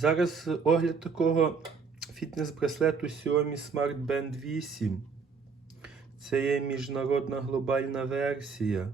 Зараз огляд такого фітнес-браслету Xiaomi Smart Band 8. Це є міжнародна глобальна версія.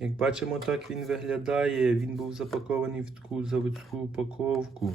Як бачимо, так він виглядає. Він був запакований в таку заводську упаковку.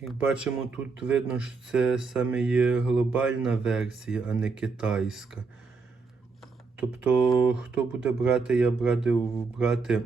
Як бачимо, тут видно, що це саме є глобальна версія, а не китайська. Тобто, хто буде брати, я б радив брати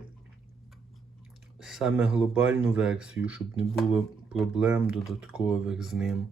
саме глобальну версію, щоб не було проблем додаткових з ним.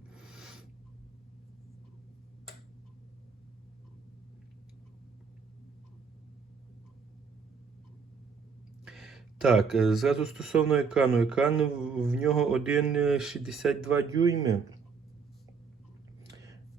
Так, е, зразу стосовно екрану. Екран в нього 1,62 дюйми.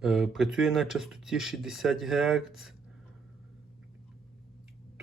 Е, Працює на частоті 60 Гц.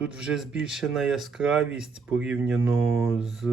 Тут вже збільшена яскравість порівняно з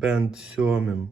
Band 7.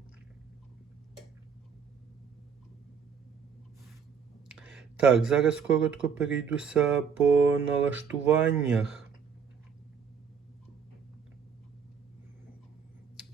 Так, зараз коротко перейдуся по налаштуваннях.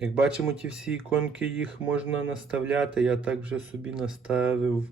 Як бачимо, ті всі іконки їх можна наставляти. Я так вже собі наставив,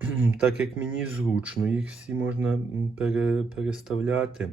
так як мені зручно. Їх всі можна пере, переставляти.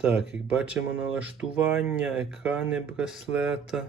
Так, як бачимо налаштування, екрани браслета.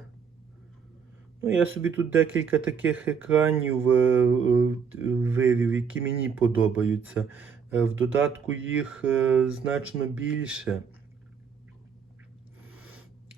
Ну, я собі тут декілька таких екранів е, е, вивів, які мені подобаються. Е, В додатку їх значно більше.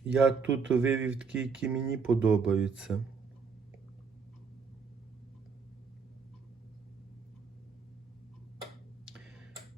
Я тут вивів такі, які мені подобаються.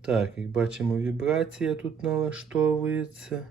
Так, як бачимо, вібрація тут налаштовується.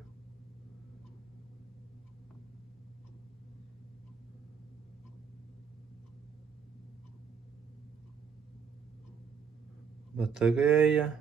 Батарея.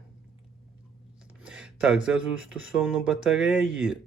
Так, зразу стосовно батареї.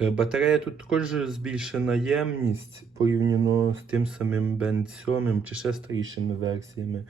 Е, Батарея тут також збільшена ємність порівняно з тим самим Band 7 чи ще старішими версіями.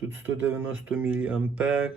Тут 190 мА.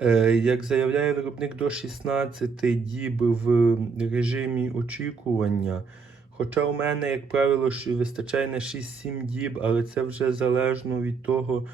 Е, Як заявляє виробник до 16 діб в режимі очікування. Хоча у мене, як правило, вистачає на 6-7 діб, але це вже залежно від того,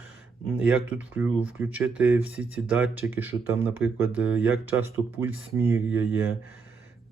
як тут включити всі ці датчики, що там, наприклад, е, як часто пульс міряє,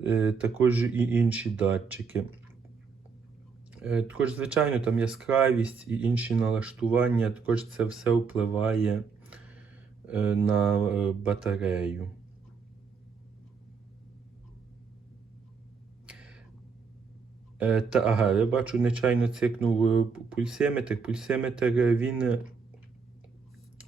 е, також і інші датчики. Е, Також, звичайно, там яскравість і інші налаштування, також це все впливає е, на е, батарею. Та, ага, я бачу, нечайно цикнув пульсиметр. Пульсиметр він,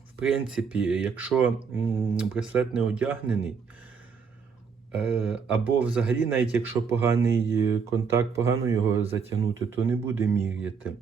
в принципі, якщо браслет не одягнений, або взагалі, навіть якщо поганий е, контакт, погано його затягнути, то не буде міряти.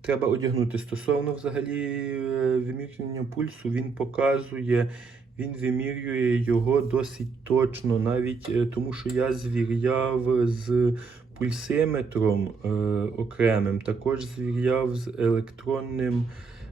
Треба одягнути. Стосовно взагалі е, вимірювання пульсу, він показує, він вимірює його досить точно, навіть е, тому що я звіряв з пульсиметром е, окремим, також звіряв з електронним е,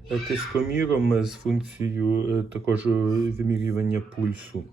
тискоміром е, з функцією е, також е, вимірювання пульсу.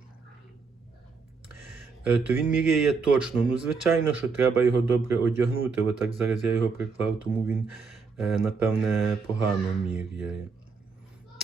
То він міряє точно. Ну, звичайно, що треба його добре одягнути. Отак зараз я його приклав, тому він, напевне, погано міряє.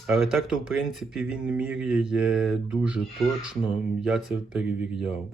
Але так, то, в принципі, він міряє дуже точно. Я це перевіряв.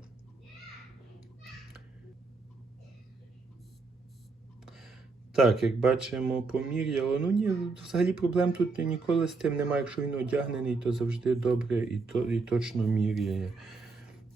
Так, як бачимо, поміряло. Ну ні, взагалі проблем тут ніколи з тим немає. Якщо він одягнений, то завжди добре і, то, і точно міряє.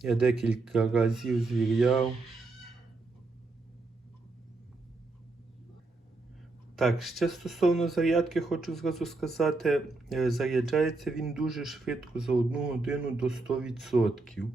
Я декілька разів звіряв. Так, ще стосовно зарядки, хочу зразу сказати, е, заряджається він дуже швидко за одну годину до 100%.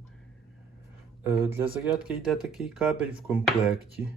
Е, Для зарядки йде такий кабель в комплекті.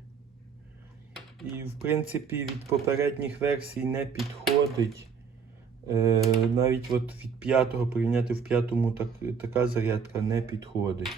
І, в принципі, від попередніх версій не підходить. Е, Навіть от від п'ятого порівняти в п'ятому так, така зарядка не підходить.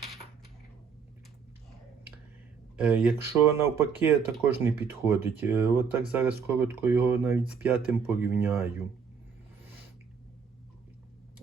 Е, Якщо навпаки, також не підходить. Е, От так зараз коротко його навіть з п'ятим порівняю.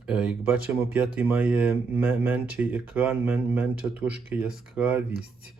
Е, Як бачимо, п'ятий має ме- менший екран, мен- менша трошки яскравість.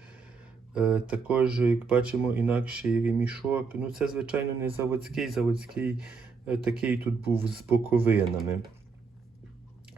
Е, Також, як бачимо, інакший ремішок. Ну, це, звичайно, не заводський. Заводський е, такий тут був з боковинами.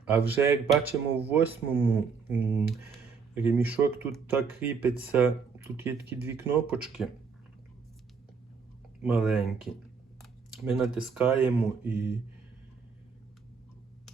А вже як бачимо в восьмому ремішок тут так кріпиться. Тут є такі дві кнопочки маленькі. Ми натискаємо і,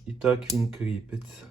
і так він кріпиться.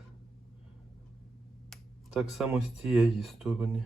Так само з цієї сторони.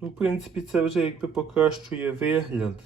Ну, в принципі, це вже якби покращує вигляд.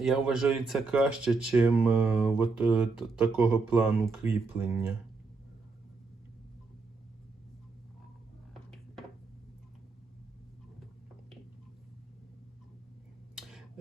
Я вважаю це краще, чим е, е, такого плану кріплення.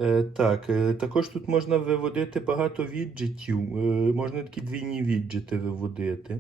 Е, Так, е, також тут можна виводити багато віджитів. Е, Можна такі двійні віджити виводити. Е,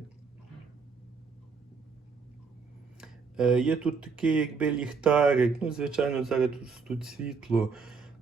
Є тут такий якби ліхтарик. Ну, звичайно, зараз тут, тут світло.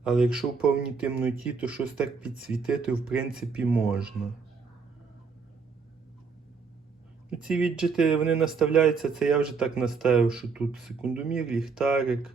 Але якщо в повній темноті, то щось так підсвітити, в принципі, можна. Ну, Ці віджити вони наставляються, це я вже так наставив, що тут секундомір, ліхтарик.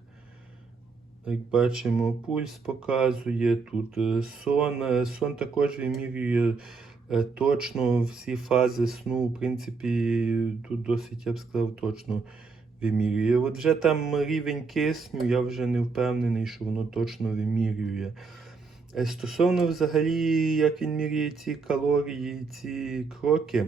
Як бачимо, пульс показує, тут е, сон. Е, Сон також вимірює е, точно всі фази сну. В принципі, тут досить, я б сказав, точно вимірює. От вже там рівень кисню, я вже не впевнений, що воно точно вимірює. Е, Стосовно взагалі, як він міряє ці калорії, ці кроки,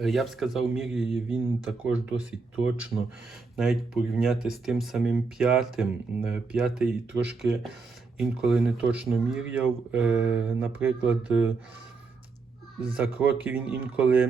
е, я б сказав, міряє він також досить точно. Навіть порівняти з тим самим п'ятим. Е, П'ятий трошки інколи не точно міряв. Наприклад, за кроки він інколи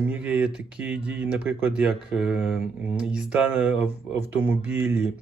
міряє такі дії, наприклад, як е, їзда на автомобілі.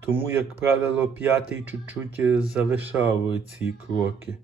Тому, як правило, п'ятий чуть-чуть е, завишав ці кроки.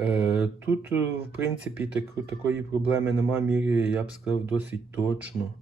Е, Тут, в принципі, такої проблеми нема, міряє, я б сказав, досить точно.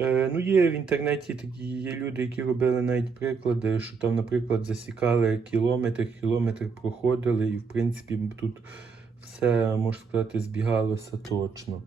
Е, Ну, є в інтернеті такі є люди, які робили навіть приклади, що там, наприклад, засікали кілометр, кілометр проходили, і в принципі тут все, можна сказати, збігалося точно.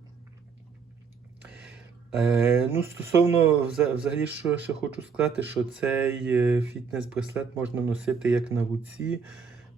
Е, ну, стосовно взагалі, що ще хочу сказати, що цей е, фітнес-браслет можна носити як на руці,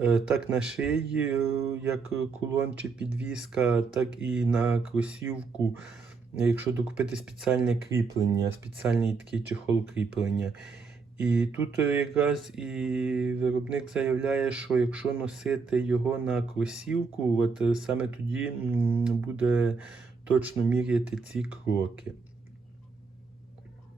е, так на шиї, як кулон чи підвіска, так і на кросівку якщо докупити спеціальне кріплення, спеціальний такий чехол кріплення. І тут е, якраз і виробник заявляє, що якщо носити його на кросівку, от е, саме тоді буде точно міряти ці кроки.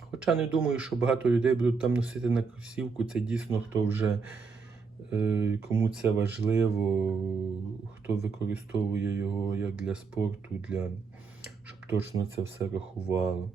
Хоча не думаю, що багато людей будуть там носити на кросівку, це дійсно хто вже е, кому це важливо, хто використовує його як для спорту, для точно це все рахувало.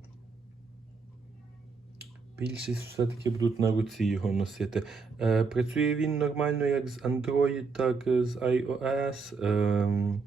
Більшість все-таки будуть на руці його носити. Е, працює він нормально як з Android, так і з iOS. Е,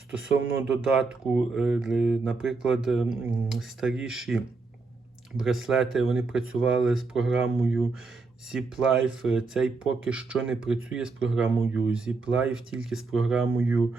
стосовно додатку, е, наприклад, м, старіші браслети вони працювали з програмою ZipLife. Е, Цей поки що не працює з програмою ZipLife, тільки з програмою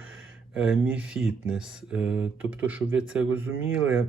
е, Mi Fitness. Е, Тобто, щоб ви це розуміли,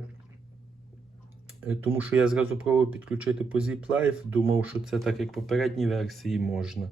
е, тому що я зразу пробував підключити по ZipLife, думав, що це так, як в попередній версії можна.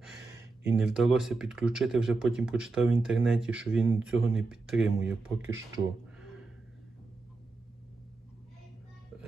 І не вдалося підключити, вже потім прочитав в інтернеті, що він цього не підтримує поки що.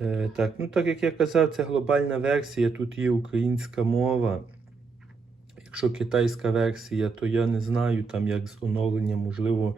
Е, так, ну так як я казав, це глобальна версія, тут є українська мова. Якщо китайська версія, то я не знаю там як з оновленням, можливо,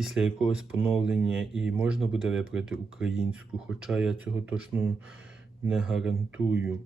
після якогось поновлення і можна буде вибрати українську, хоча я цього точно не гарантую.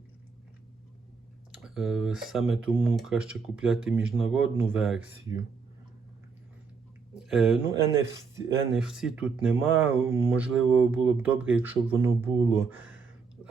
Е, Саме тому краще купляти міжнародну версію. Е, Ну, NFC, NFC тут нема. Можливо, було б добре, якщо б воно було.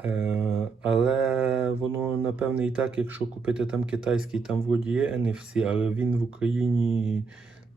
Е, Але воно, напевне, і так, якщо купити там китайський, там вроді є NFC, але він в Україні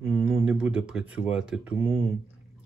ну, не буде працювати. Тому,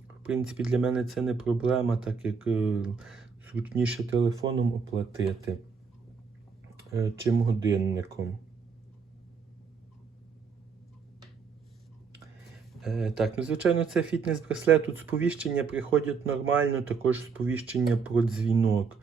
в принципі, для мене це не проблема, так як е, зручніше телефоном оплатити, е, чим годинником. Е, Так, ну звичайно, це фітнес-браслет. Тут сповіщення приходять нормально, також сповіщення про дзвінок.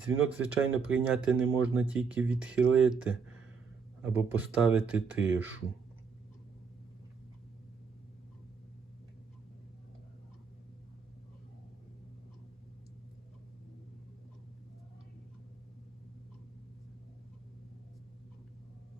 Дзвінок, звичайно, прийняти не можна тільки відхилити або поставити тишу.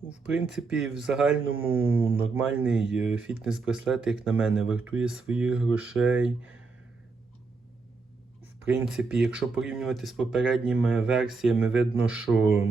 Ну, В принципі, в загальному нормальний е, фітнес-браслет, як на мене, вартує своїх грошей. В принципі, якщо порівнювати з попередніми версіями, видно, що,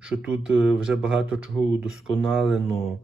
що тут е, вже багато чого удосконалено.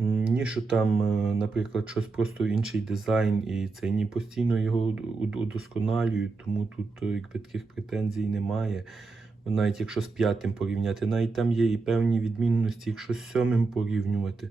Ні, що там, е, наприклад, щось просто інший дизайн, і це ні постійно його уд- уд- удосконалюють, тому тут якби таких претензій немає. Навіть якщо з п'ятим порівняти, навіть там є і певні відмінності, якщо з сьомим порівнювати.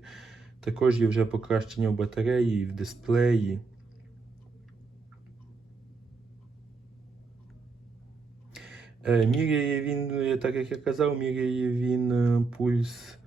Також є вже покращення в батареї, і в дисплеї. Е, Міряє він, так як я казав, міряє він е, пульс.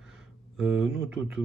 е, Ну, тут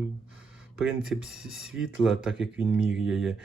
принцип світла, так як він міряє.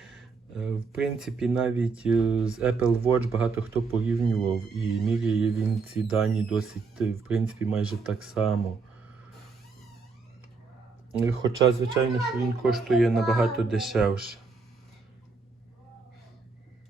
Е, В принципі, навіть е, з Apple Watch багато хто порівнював і міряє він ці дані досить, е, в принципі, майже так само. Хоча, звичайно, що він коштує набагато дешевше.